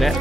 และ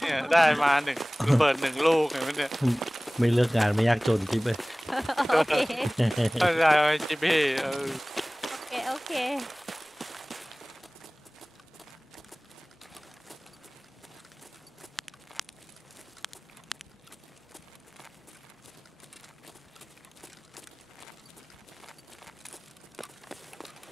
เนี่ยได้มาหนึ่งระเบิดหนึ่งลูกเห็นไหมเนี่ยไม่เลิกงานไม่ยากจนจิ๊บเลยโอเคได้ได้ไอ้จิบบี้เออโอเค โอเค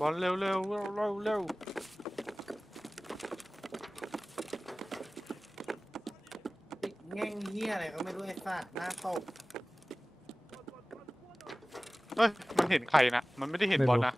บอลเร็วเร็วเร็วเร็วเร็วแง่งเฮียอะไรก็ไม่รู้ไอ้สัตว์หน้าตกเฮ้ย มันเห็นใครนะ มันไม่ได้เห็นบอลนะ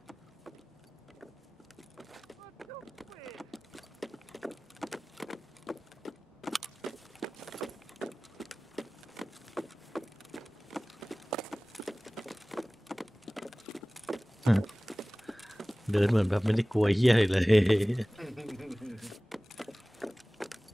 เดินเหมือนแบบไม่ได้กลัวเฮียอะไรเลย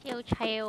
เชลเชล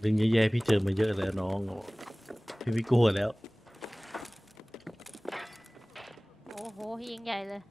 เรื่องแย่ๆพี่เจอมาเยอะแล้วน้อง พี่ไม่กลัวแล้ว โอ้โห ยิงใหญ่เลย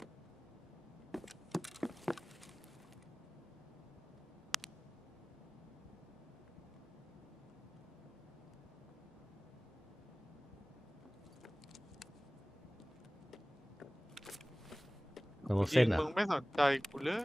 เราเส้นอะมึงไม่สนใจกูเลย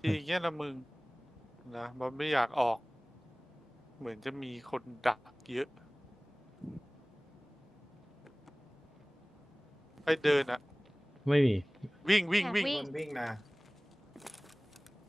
ทีเงี้ยละมึงนะบอลไม่อยากออก เหมือนจะมีคนดักเยอะไปเดินอะไม่มี วิ่งวิ่งอะวิ่งวิ่คนวิ่งนะ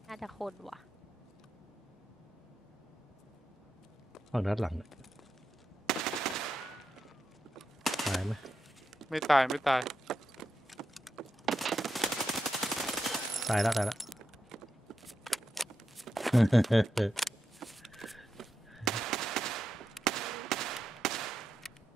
น่าจะคนว่ะฝั่งด้านหลังน่ะตายไหมไม่ตายไม่ตาย ตายแล้วตายแล้ว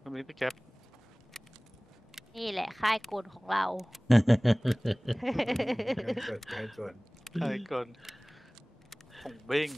ตรงนี้พี่แก๊ปนี่แหละค่ายกลของเรา เกิดใครส่วนใช่เกินผมเบ้ง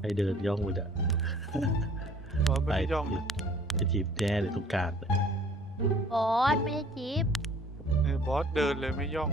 ให้เดินย่องไปอะบอลไม่ไปได้ย่องจีบไปจีบแน่เลยตรงกลางเลย บอสไม่ใช่จิ๊บเออบอสเดินเลยไม่ย่อง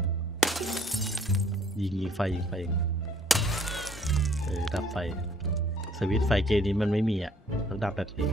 ยิงยิงไฟยิงไฟยิงเออดับไฟ สวิตช์ไฟเกมนี้มันไม่มีอะต้องดับแบบนี้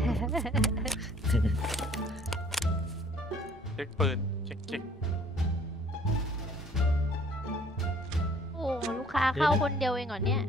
เช็คปืนเช็คเช็คโอ้ลูกค้าเข้าคนเดียวเองเหรอเนี่ย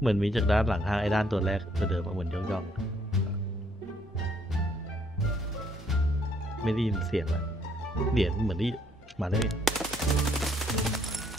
เหมือนมีจากด้านหลังห้างไอ้ด้านตัวแรกตัวเดิมมาเหมือนย่องย่องๆ ไม่ได้ยินเสียงอะเหรียญเหมือนที่มาได้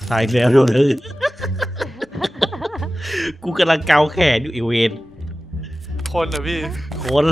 ตายอีกแล้วโดนเลยกูกำลังเกาแขนอยู่อีเวนคนเหรอพี่ คน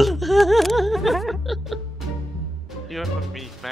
พี่ว่ามันมีอีกไหม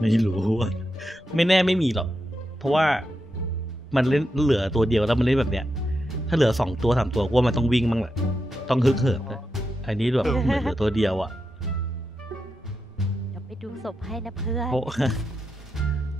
ไม่รู้อะไม่แน่ไม่มีหรอก เพราะว่ามันเล่นเหลือตัวเดียวแล้วมันเล่นแบบเนี้ย ถ้าเหลือสองตัวสามตัวกูว่ามันต้องวิ่งบ้างแหละต้องฮึกเหิมนะอันนี้แบบเหมือนเหลือตัวเดียวอะเดี๋ยวไปดูศพให้นะเพื่อน เพราะ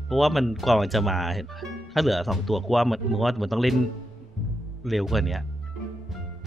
เพราะว่ามันกว่ามันจะมาเห็นปะถ้าเหลือสองตัวกูว่ามันมึงว่ามันต้องเล่นเร็วกว่าเนี้ย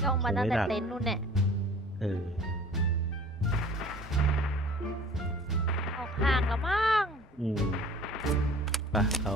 ย่องมาตั้งแต่คงไม่ดักเต็นท์นู่นเนี่ยเออ ออกห่างแล้วมั้งอืมไปเอา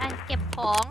การเก็บของ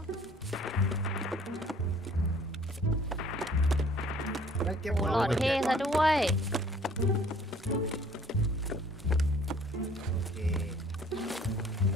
แล้วเก็บโอ้ของหล่อเท่ซะด้วย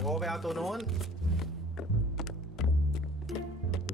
อ้ไปเอาตัวนู้น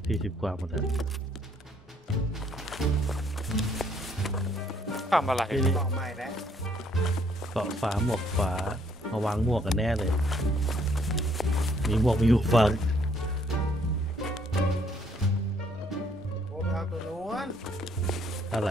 สี่สิบกว่าหมดแล้วทำอะไรที่นี่บอกใหม่แล้วเกาะฟ้าหมวกฟ้ามาวางหมวกกันแน่เลย มีหมวกมีหูฟังโอ้ไปเอาตัวนู้นอะไร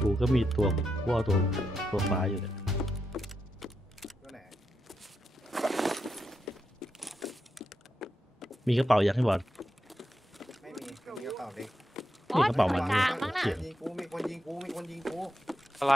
กูก็มีตัวกูเอาตัวตัวฟ้าอยู่เนี่ย ตัวไหน มีกระเป๋าอย่างให้บอล ไม่มีไม่มีกระเป๋าเด็กโอ๊ยกระเป๋ามัน กลางมั้งน่ะเขียนยิงกูมีคนยิงกูมีคนยิงกูอะไร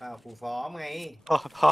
อ้าวกูซ้อมไงอ๋อพอ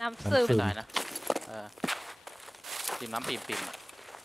น้ำซึมซึไม่ตายนะเออปิมน้ำปิมปิมอะ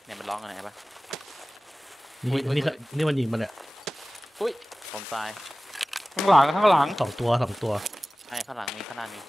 เนี่ยมันร้องอะไรปะ นี่อุ๊ยอุ๊ยนี่ก็นี่มันยิงมันเนี่ยอุ้ยผมตาย ข้างหลังข้างหลังสองตัวสองตัวไอ้ข้างหลังมีข้างหน้ามี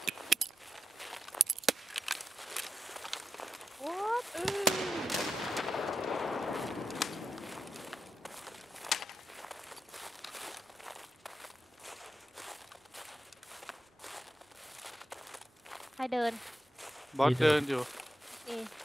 โอ๊ยอืมให้เดินบอสเดินอยู่เอะโ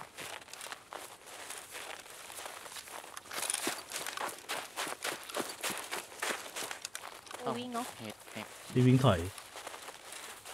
วิ่งเนาะเห็ดเห็ดที่วิ่งถอย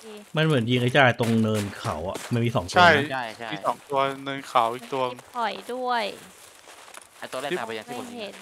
เอะมันเหมือนยิงไอ้จ่ายตรงเนินเขาอะ มันมีสองตัวใช่นะใช่ใช่มีสองตัวเนินเขาอีกตัวมีถอยด้วยไอ้ตัวแรกตายไปยังที่ไม่ผมยิงเห็น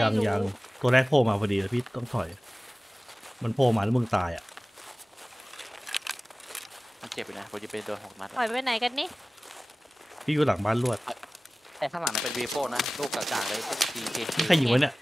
ยังไม่รู้ยังตัวแรกโผล่มาพอดีแล้วพี่ต้องถอย มันโผล่มาแล้วมึงตายอะ มันเจ็บอยู่นะผมจะไปโดนหกนัดถอยไปไหนกันนี่พี่อยู่หลังบ้านลวดไอ้ข้างหลังมันเป็นวีโป้นะลูกกากๆเลยทีเคใครยิงไว้เนี่ย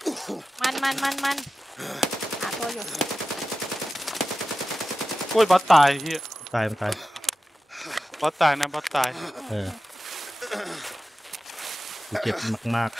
มันมันมันมันหา ตัวอยู่โอ้ยบอสตายเฮียตายมันตายบอสตายนะบอสตาย เออกูเจ็บมากๆ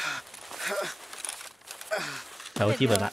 แถวที่แบบนะ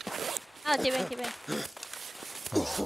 เออจิบเองจิบเองโอ้โห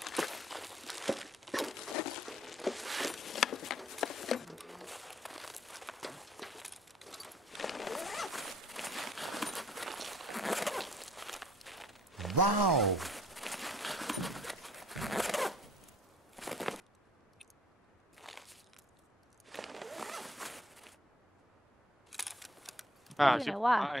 อ่าอยู่ชิบไหนวะหาย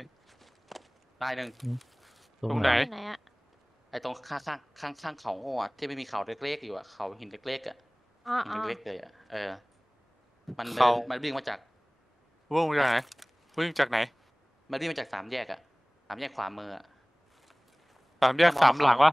ตายหนึ่งตรงตรงไหไหนนไหนอะไอ้ตรงข้างข้างข้างข้างเขาโง่อะที่ไม่มีเขาเล็กๆอยู่อะเขาหินเล็กๆอะอ๋อหิอ๋นอเล็กๆเลยอะเออ มันเดิเขานมั นวิ่งมาจากวิ่งมาจากไหนวิ่งจากไหนมันวิ่งมาจากสามแยกอะสามแยกขวามืออะสามแยกสามหลังวะ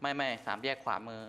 ไม่ไม่สามแยกขวามือ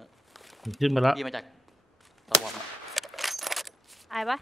ขึ้นมาแล้ว วิ่งมาจากตะวันอะตายปะ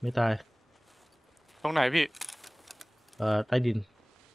ไม่ตาย ตรงไหนพี่ เอ่อใต้ดิน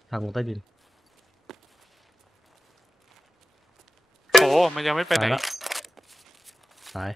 ทางลงใต้ดิน โอ้มันยังไม่ไปไหน ตายละ ตาย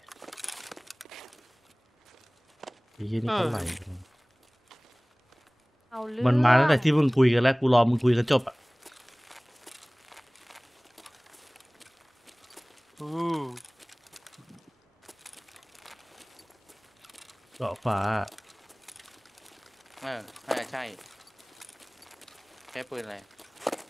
ไอ้ที่นี่เออ เท่าไหร่เอาเรื่องมันมาตั้งแต่ที่มึงคุยกันแล้ว กูรอมึงคุยกันจบอะ อู้เกาะฟ้าเออใช่ ใช่แค่ปืนอะไร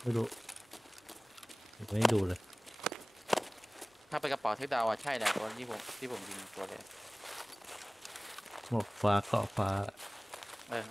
ไม่รู้ผมไม่ได้ดูเลย ถ้าไปนกระเป๋าเทคดาวอะใช่แหละตัวที่ผมที่ผมยิงตัวเลยหมวกฟ้าเกาะฟ้าเออ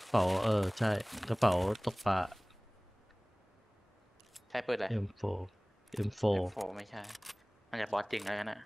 กระเป๋าเออ ใช่ กระเป๋าตกปลา ใช่ปืนอะไร M4 M4 โฟไม่ใช่มันจะบอสจริงแล้วกันนะ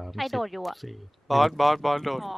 ามใครโดดอยู่อะสี่บอสบอสบอสโดดอ๋อ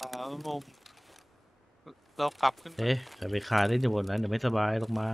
สามมุมเรากลับขึ้นเอ๊ะอย่าไปคาเล่นอยู่บนนั้นเดี๋ยวไม่สบายลงมา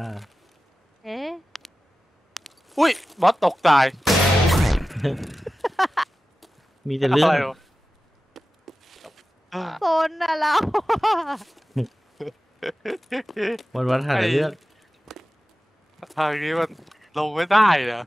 เอ๊ะอุ้ยบอสตกตาย มีแต่เรื่องะไวะโซนอะเราวันวันๆหาแต่เรื่องทางนี้มันลงไม่ได้เหรอ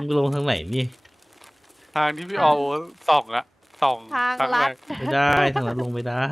มึงลงทางไหนนี่ ทางที่พี่ออส่องอะส่องทางครั้ลัแรดกไม่ได้ทางนั้นลงไม่ได้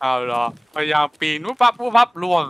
เอาเหรอพยายามปีนวุบปั๊บวุบปั๊บล่วง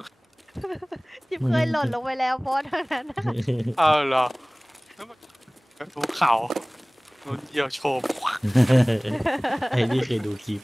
จิบเคยหล่นลงไปแล้วเพราะทางนั้นอะเอาเหรอแล้วมันภูเขาโดนเหยี่ยวโชมไอ้นี่เคยดูคลิป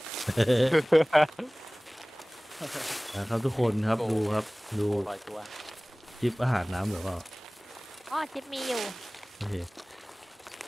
นะครับทุกคนครับดูครับ ดูลอยตัวคลิปอาหารน้ำหรือเปล่า อ๋อจิบมีอยู่โอเค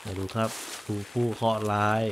มาดูครับผู้ผู้เคราะห์ร้าย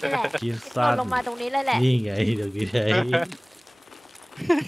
นี่แหละคิดจิบหล่สั้นนลงมาตรงนี้เลยแหละนี่ไงเดี๋ยวนี้ไง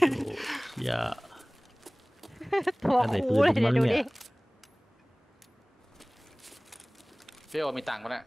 โอ้อย่า ตัวอันไหนคูปืนเลยมึงเนี่ยบ้างดูเนี่ดิยพี่โอมีตังค์ปะเนี่ย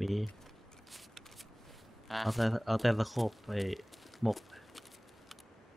มีอะเอาแต่เอาแต่สะโคบไปหมก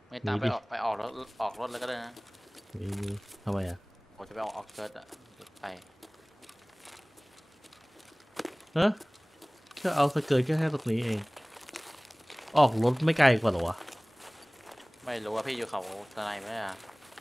ไม่ตังค์มีไปดิ ออกไปออกรถออกรถเลยก็ได้นะ มีมีทำไมอะผมจะไปออกออกเชิร์ตอะไปเออก็เอาสเกิร์ตแค่แค่ตรงนี้เอง ออกรถไม่ไกลกว่าเหรอวะ ไม่รู้ว่าพี่อยู่เขาสไนไหมอะ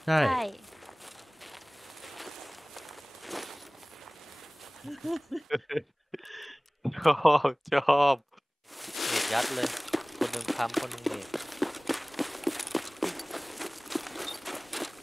ใช่ใช่ชอบชอบเน็ตยัดเลย คนหนึ่งค้ำคนหนึ่งเน็ต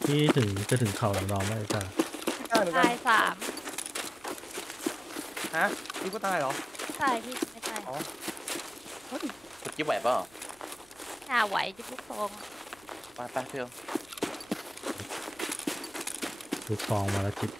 ที่ถึงจะถึงเขาแล้วน้องไม่จ้าตายเหมือนกัตานยสามฮะนี่ก็ตายเหรอตายพี่ไม่ตายอ๋อคุณกิ๊บไหวเปล่าหน้าไหวจะพุกทองไปไปพี่โอดูฟองมาแล้วจิบ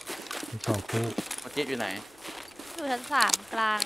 มีสองคู่คุณกิ๊บอยู่ไหนอยู่ชั้นสามกลาง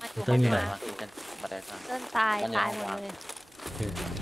มาอยู่เต้ข้านงอยู่ไหนบนมาเป็นบันไดกลางเต้นตายมันอยู่ตายห้หองมดวางเลย โอเคไอ้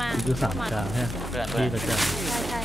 มาดูสามมกลางใช่ไหมเพื่อนเพื่อพี่นประจาใช่ใช่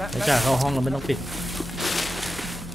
น่าไอ้จ่าเข้าห้องแล้วไม่ต้องปิด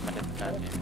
บันไดกลางเนี่ย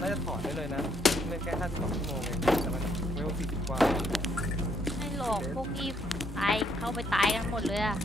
น่าจะถอดได้เลยนะเล่นแค่52ชั่วโมงเองแต่มันไม่ว่า40กว่าไม่หลอกพวกพี่ตายเข้าไปตายกันหมดเลยอะ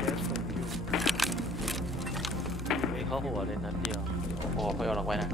เดสสูงอยู่มีเข้าหัวเลยนัดเดียวโอ้โหพี่โอล็อกไว้นะ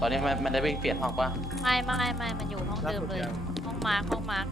ตอนนี้มันมันได้วิ่งเปลี่ยนห้องปะไม่ไม่ไม่มันอยู่ห้องล่าเดิมสุดเลยยังห้องมาร์คห้องมาร์ค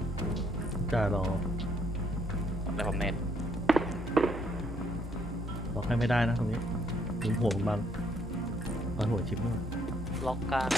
จ่ารอเดี๋ยวผมเน็ตล็อกให้ไม่ได้นะตรงนี้ถึงหัวมันบังบังหัวชิปนู่นล็อกกลาง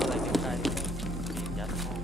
อะไรไม่ได้เน็ตยัดห้อง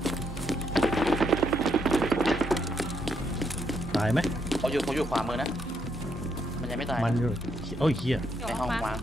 ตายไหมเขาอยู่เขาอยู่ขวามือนะ มันยังไม่ตายมันนะอยู่โอ้ยเฮียอยู่ในห้ห้อองงมาร์ควาง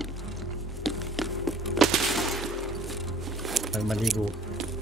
มันมันรีกู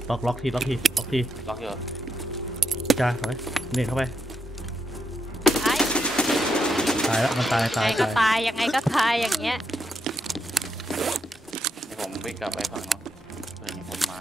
ล็อกล็อกทีล็อกทีล็อกทีล็อกอยู่ จ่าเข้าไปเนี่ยเข้าไปตายตายแล้วมันตายยังตาไงยก็ตายตาย ยังไงก็ตายอย่างเงี้ยเดี๋ยวผมวิ่งกลับไปฝั่งโน้นเพื่อนมีคนมา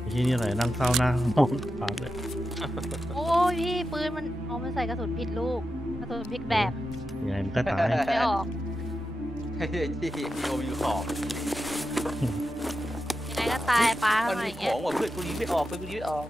ไอ้ที่นี่อะไรนั่งเฝ้าหน้าห้องปากเลยโอ้ยพี่ปืนมันเอามันใส่กระสุนผิดลูกกระสุนผิดแบบยังไงมันก็ตายไม่ออกที่พี่โอมีของยังไง ก็ตายปลามัเข้านมามีอย่างขเงี้ยองว่ะเพื่อนกูยิงไม่ออกเพื่อนกูยิงไม่ออก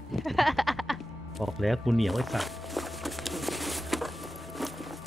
บอกแล้วกูเหนียวไอ้สัตว์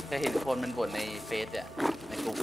เคยเห็นคนมันบ่นในเฟซอะในกลุ่ม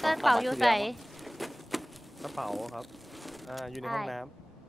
เต้นเป่าอยู่ใส่กระเป๋าครับ อ่า อยู่ในห้องน้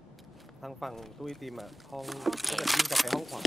ำทางฝั่งตู้ไอติมอะ ห้องถ้าเกิดวิ่งกลับไปห้องขวา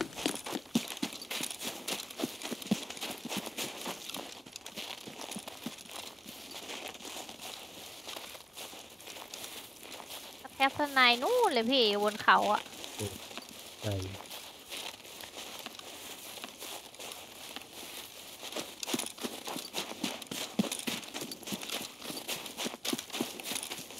แคปสไนด์นู่นเลยพี่บนเขาอะใช่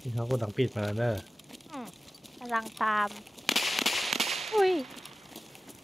ที่เขาก็ดังปิดมาแล้วเนอะกำลังตาม อุ้ย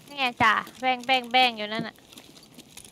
นี่ไงจ่าแบงแบงแบงอยู่นั่นอะ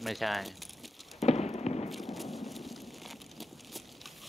ไม่ใช่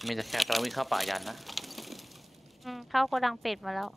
มีแต่แขกกำลังวิ่งเข้าป่ายันนะอืมเข้าโกดังเป็ดมาแล้ว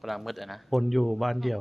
กำลังมืดอะนะคนอยู่บ้านเดียว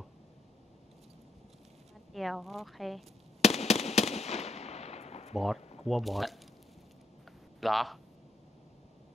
อันเดียวโอเค บอสกูว่าบอสเหรอ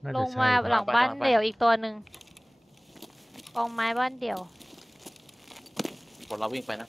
น่าลจะงใช่มาครับหลังบ้านกำลังไปเดี่ยวอีกตัวหนึ่งกองไม้บ้านเดี่ยว ผมเราวิ่งไปนะ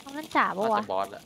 เอานั่นจ่าปะน่าวะจะบอสแหละ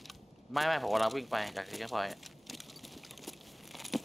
ไม่ไม่ผมกำลังวิ่งไปจากที่แค่พอย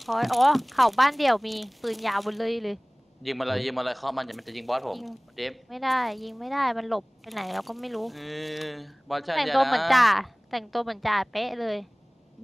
คอยอ๋อเข่าบ้านเดี่ยวมีปืนยาวบนเลยเลย ยิงมาเลยยิงมาเลยเข้ามันจะมันจะยิงบอสผมยิง เดฟไม่ได้ ยิงไม่ได้มันหลบไปไหนเราก็ไม่รู้ เออบอสใช่แต่งเนี่ยตัวนะเหมือนจ่าแต่งตัวเหมือนจ่าเป๊ะเลย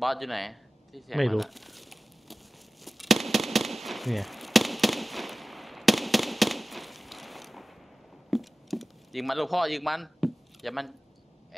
บอสอยู่ไหนที่เสียงไม่รู้ นอะเนี่ยยิงมันลูกพ่อยิงมันอย่ามัน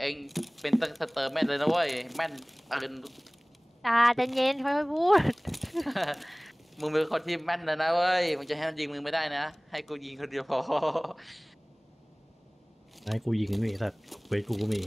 เองเป็นตั้งสเตอร์แม่นเลยนะเว้ยแม่นปืนจ่าใจะเย็นค่อยๆพูด มึงเป็นคนที่แม่นเลยนะเว้ยมึงจะให้มันยิงมึงไม่ได้นะ ให้กูยิงคนเดียวพอให้กูยิงนี่สัตว์เวทกูก็มี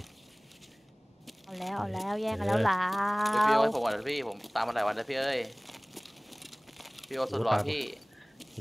เอาแล้วเอาแล้วแย่งกันแล้วหลาพี่พี่วโอ้ยผมวันพี่ผมตามมาหลายวันแล้วพี่เอ้ยพี่โอสุดหล่อโอ้ตามพี่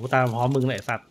กูตามพร้อมมึงแหละไอ้สัตว์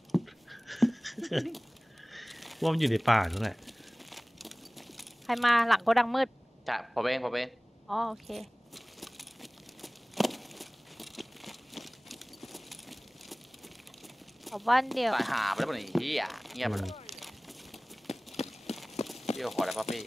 ว่ามันอยู่ในป่านั่นแหละใค รมาหลังโกดังมืดจะผมเองผมเองอ๋อโอเค ขอบ้านเดียว ตายหาไปแล้วป่ะนี่เฮียเงียบไปอืมพี่ขอได้ป่ะพี่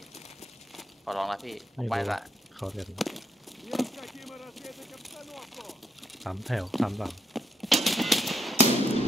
ขอร้องละพี่ผมไปละเขาเรียนสามแถวสามหลัง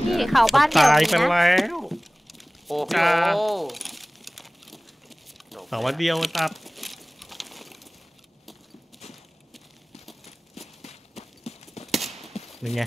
พี่เขาบ้านเดียวตายมีไปนะ แล้ว โอ้พี่จ้าโอ้ จบแต่วันเดียวตัดเป็นไง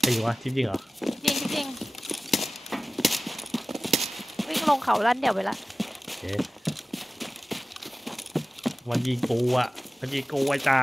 ไอ้วะจริงๆเหรอจริงจริงวิ่งลงเขาลั่นเดี่ยวไปละโอเควันยิงกูอะวันยิงกูไอ้จ้า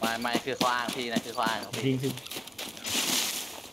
ไม่ไม่คือข้ออ้างพี่นะคือข้ออ้างของยิพี่งสิ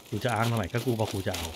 กูจะอ้างทำไมก็กูบอกกูจะเอา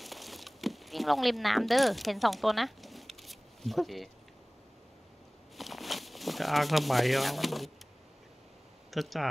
วิ่งลงริมน้ำเด้อเห็นสองตัวนะโอเค จะอ้างทำไมอะถ้าจ่า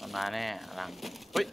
มันมาแน่หลังเฮ้ย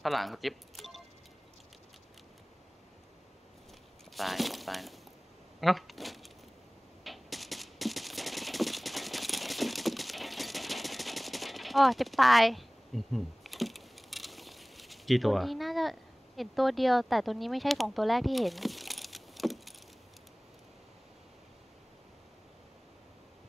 ข้างหลังคุณจิ๊บตายตายเอ้าอ๋อเจ็บตาย อื้อหือ กี่ตัว นี้น่าจะเห็นตัวเดียว แต่ตัวนี้ไม่ใช่สองตัวแรกที่เห็น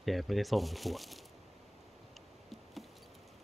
แกไม่ได้ส่งขวด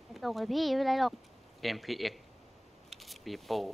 ไปส่งเลยพี่ไม่เป็นไรหรอก MPX People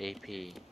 AP เอา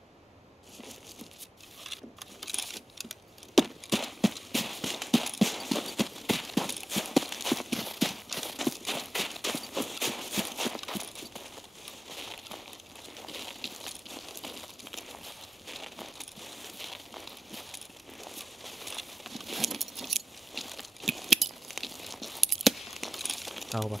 ปะ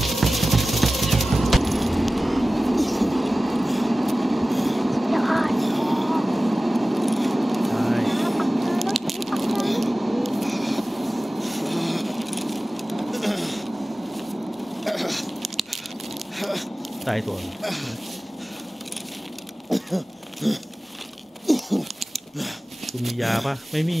ปะไม่มี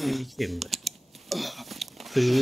ไม่มีเข็ม ซื้อ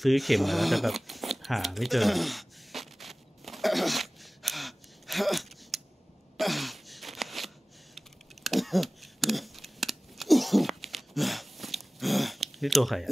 ซื้อเข็มมาแล้วแต่แบบหาไม่เจอ ตัวใครอะ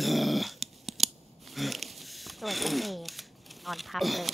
ส่วนพี่เมย์นอนพับเลย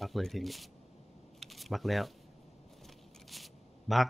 บักเลยทีนี้ บักแล้ว บัก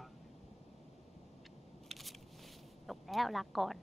จบแล้วลาก่อน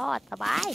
รอดสบาย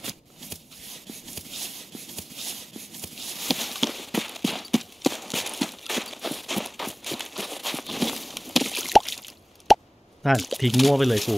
นั่นทิ้งมั่วไปเลยกู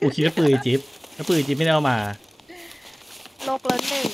กูคิดว่าปืนไอ้จิ๊บถ้าปืนไอ้จิ๊บไม่ได้เอามา โลกละหนึ่ง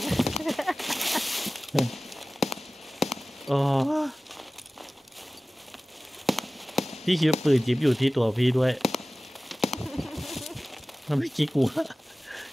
อ๋อพี่คิดว่าปืนจิ๊บอยู่ที่ตัวพี่ด้วย ทำไมคิดกู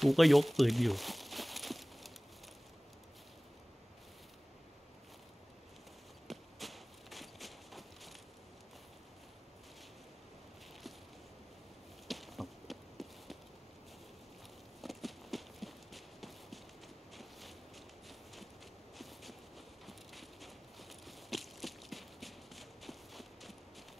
กูก็ยกปืนอยู่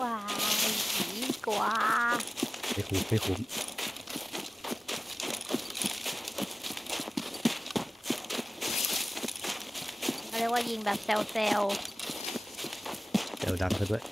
ว้ายผีกว่า ไม่ คุ้มไม่คุ้มเขาเรียกว่ายิงแบบเซลเซลเดี๋ยวดังซะด้วย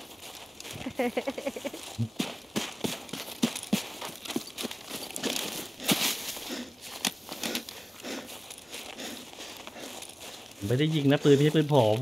ไม่ได้ยิงนะปืนไม่ใช่ปืนผม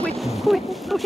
อุ้ยอุ้ยอุ้ย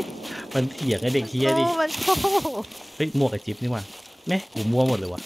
มันเถียงไอ้เด็กเฮียดิโอ้มันโอ้เฮ้ยหมวกกับจิ๊บนี่หว่าแม่กูมั่วหมดเลยวะ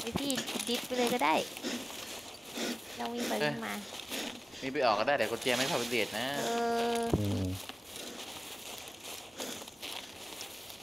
ไอพี่ดิสไปเลยก็ได้เราวิ่งไปวิ่งมามีไปออกก็ได้แต่กุญแจไม่พาไปเดทนะเอออืม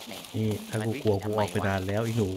แหม่นี่ถ้ากูกลัวกูออกไปนานแล้วไอ้หนู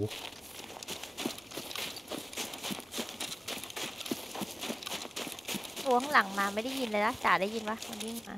ตัวข้างหลังมาไม่ได้ยินเลยนะจ๋าได้ยินปะมันวิ่งมา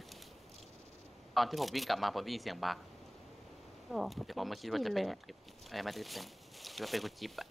ตอนที่ผมวิ่งกลับมาผมได้ยินเสียงบักโอ้แต่ผมไม่คิดว่าจะเลเป็นยคุณจิ๊บไอ้ยไม่ได้เป็นคิดว่าเป็นคุณจิ๊บอะ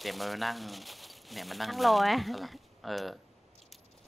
เดี๋ยวมันมานั่ง เนี่ยมันนั่งนั่งรอไหมกำลังเออ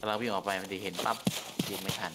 กำลังวิ่งออกไปมันดีเห็นปั๊บยิงไม่ทัน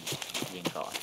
ยิงก่อน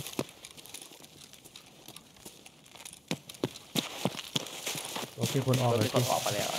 โอเคคนออกรถแล้วที่สิเขาออกไปแล้ว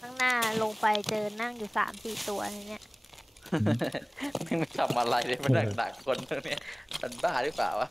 ข้างหน้าลงไปเจอนั่งอยู่สามสี่ตัวเนี่ย ไม่ทำอะไรเลยมันดักดักคนตรงเนี้ยมันบ้าหรือเปล่าวะ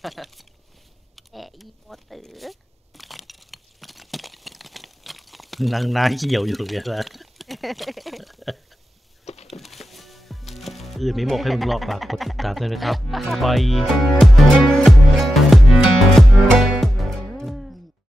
แอะอีโมตือนั่งหน้าเขียวอยู่ตรงเนี้ยแหละอื่นไม่บอกให้มึงรอกฝากกดติดตามด้วยนะครับ บ๊ายบาย